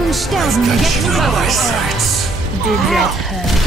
Helden sterben. Get close. Did that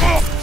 hurt?